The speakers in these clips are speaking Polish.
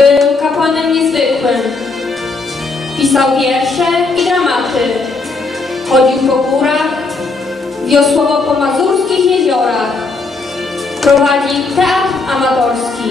Był kapłanem niezwykłym. Pisał wiersze i dramaty. Chodził po górach, wiosłował po mazurskich jeziorach. Prowadzi teatr amatorski.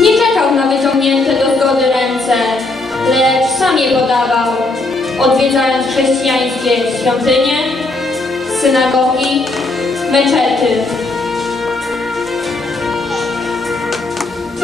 Nie czekał na wyciągnięte do zgody ręce, lecz sam je podawał, odwiedzając chrześcijańskie świątynie, synagogi, meczety.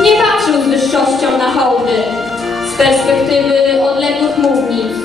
Nie patrzył z wyższością na hołdy z perspektywy odległych mównic,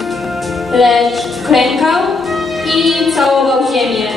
lecz klękał i całował ziemię.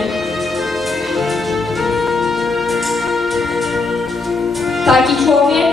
Taki człowiek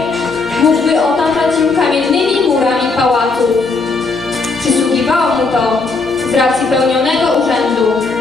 mógłby otaczać się kamiennymi murami pałacu. Przysługiwało mu to z racji pełnionego urzędu.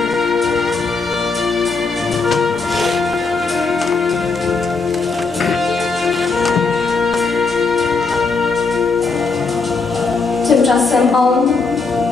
Tymczasem on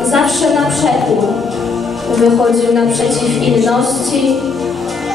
zawsze na przekór wychodził naprzeciw inności,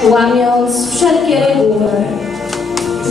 łamiąc wszelkie reguły,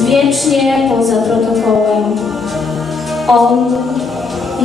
wiecznie poza protokołem. On,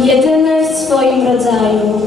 jedyny w swoim rodzaju,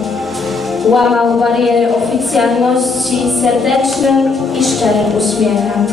łamał bariery oficjalności serdecznym i szczerym uśmiechem.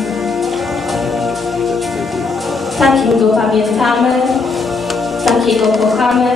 Takim go pamiętamy, takiego kochamy,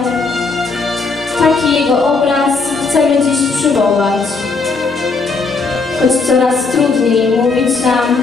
Taki jego obraz chcemy dziś przywołać. Choć coraz trudniej mówić nam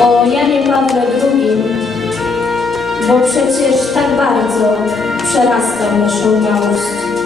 o Janie Pawle II, bo przecież tak bardzo przerastał naszą małość.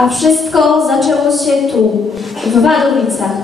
A wszystko zaczęło się tu, w Wadowicach.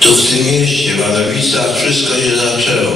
Tu w tym mieście, w Adowicach, wszystko się zaczęło.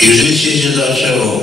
I życie się zaczęło.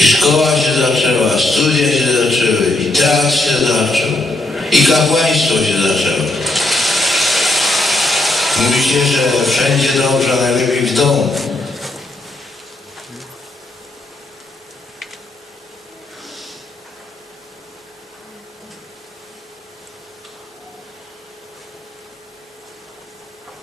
I szkoła się zaczęła, studia się zaczęły, i teatr się zaczął, i kapłaństwo się zaczęło. Mówi się, że wszędzie dobrze, najlepiej w domu.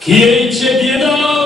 Kijcie bieda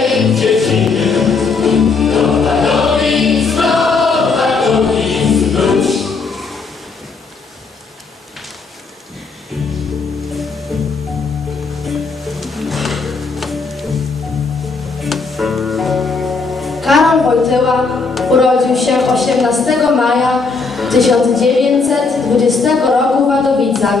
18 maja 1920 roku w Wadowicach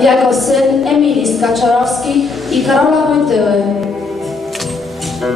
jako syn Emilii Skaczorowskich i Karola Wojtyły.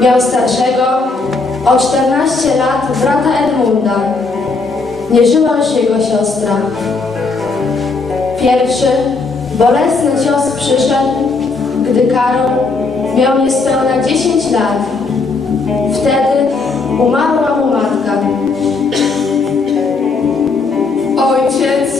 Miał starszego o 14 lat brata Edmunda. Nie żyła już jego siostra. Pierwszy, bolesny cios przyszedł, gdy Karol Miał niespełna 10 lat. Wtedy umarła mu matka. Ojciec,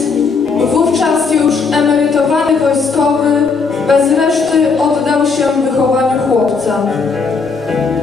wówczas już emerytowany wojskowy, bez reszty oddał się wychowaniu chłopca.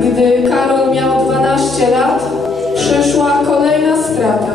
Gdy Karol miał 12 lat, przyszła kolejna strata.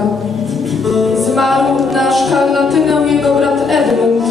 Zmarł na szkarlatynę jego brat Edmund,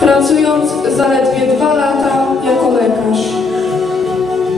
pracując zaledwie dwa lata jako lekarz.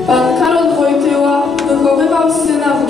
Pan Karol Wojtyła wychowywał syna w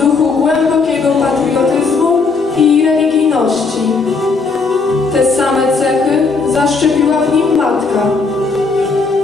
Te same cechy zaszczepiła w nim matka.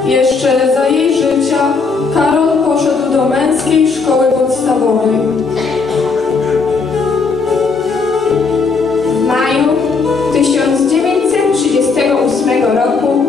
Jeszcze za jej życia Karol poszedł do męskiej szkoły podstawowej. W maju 1938 roku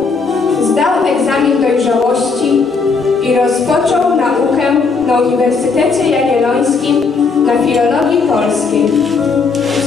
zdał egzamin dojrzałości i rozpoczął naukę na Uniwersytecie Jagiellońskim na filologii polskiej.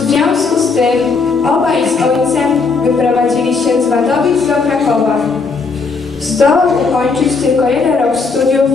W związku z tym obaj z ojcem wyprowadzili się z Wadowic do Krakowa. Zdołał ukończyć tylko jeden rok studiów,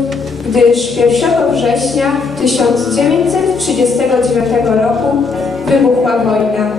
gdyż 1 września 1939 roku wybuchła wojna.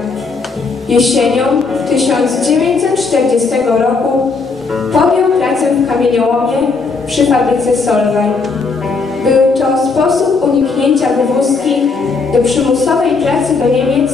Jesienią 1940 roku podjął pracę w kamieniołomie przy fabryce Solvay. Był to sposób uniknięcia wywózki do przymusowej pracy do Niemiec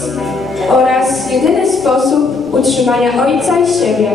oraz jedyny sposób utrzymania ojca i siebie.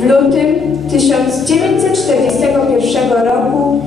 W lutym 1941 roku,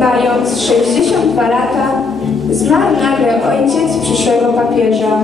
mając 62 lata, zmarł nagle ojciec przyszłego papieża.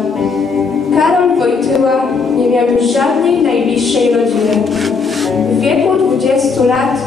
Karol Wojtyła nie miał już żadnej najbliższej rodziny. W wieku 20 lat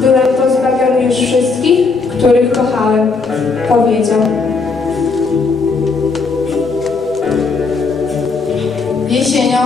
byłem pozbawiony już wszystkich, których kochałem, powiedział. Jesienią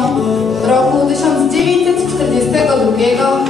roku 1942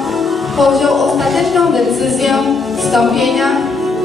podjął ostateczną decyzję wstąpienia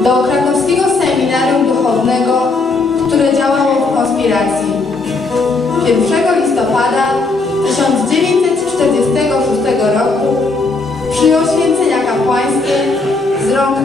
do krakowskiego seminarium duchownego, które działało w konspiracji. 1 listopada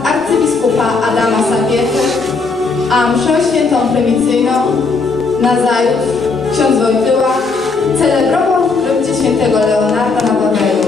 arcybiskupa Adama Sapiechy, a mszę świętą prymicyjną nazajutrz ksiądz Wojtyła celebrował w krypcie świętego Leonarda na Wawelu.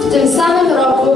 W tym samym roku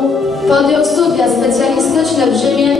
podjął studia specjalistyczne w Rzymie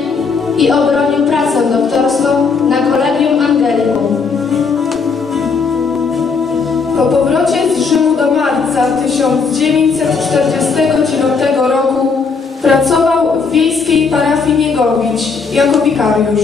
i obronił pracę doktorską na Collegium Po powrocie z Rzymu do marca 1949 roku pracował w wiejskiej parafii Niegowić jako wikariusz.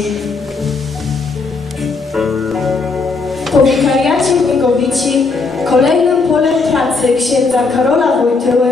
Po wikariacie w Niegowici kolejnym polem pracy księdza Karola Wojtyły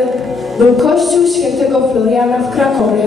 był Kościół Świętego Floriana w Krakowie.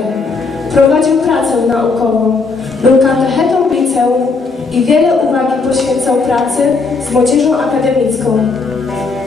Prowadził pracę naukową, był katechetą liceum i wiele uwagi poświęcał pracy z młodzieżą akademicką.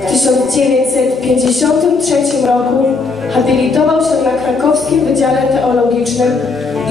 W 1953 roku habilitował się na krakowskim Wydziale Teologicznym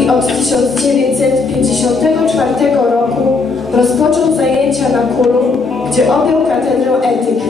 i od 1954 roku rozpoczął zajęcia na Kulu, gdzie objął katedrę etyki.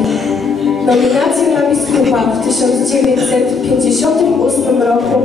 Nominację na biskupa w 1958 roku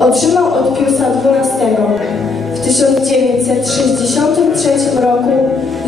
otrzymał od Piusa XII.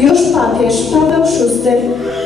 Już papież Paweł VI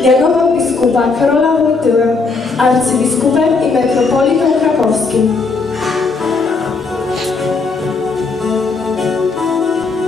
mianował biskupa Karola Wojtyłę arcybiskupem i metropolitą krakowskim.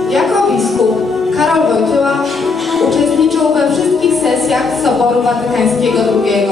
Jako biskup Karol Wojtyła uczestniczył we wszystkich sesjach Soboru Watykańskiego II.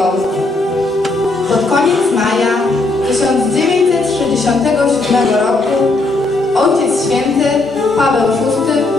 Pod koniec maja 1967 roku Ojciec Święty Paweł VI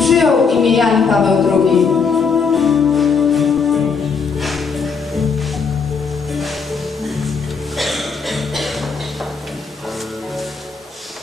przyjął imię Jan Paweł II.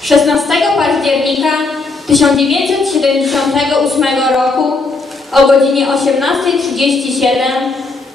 16 października 1978 roku o godzinie 18.37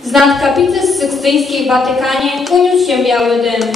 z nad kaplicy sykstyjskiej w Watykanie uniósł się biały dym.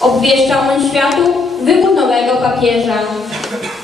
Obwieszczał on światu wybór nowego papieża.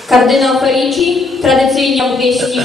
Kardynał Felici tradycyjnie obwieścił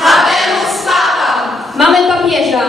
Habemus Papa! Mamy papieża!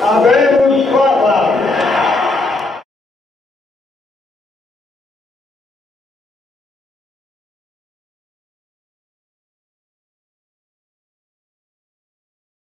Habemus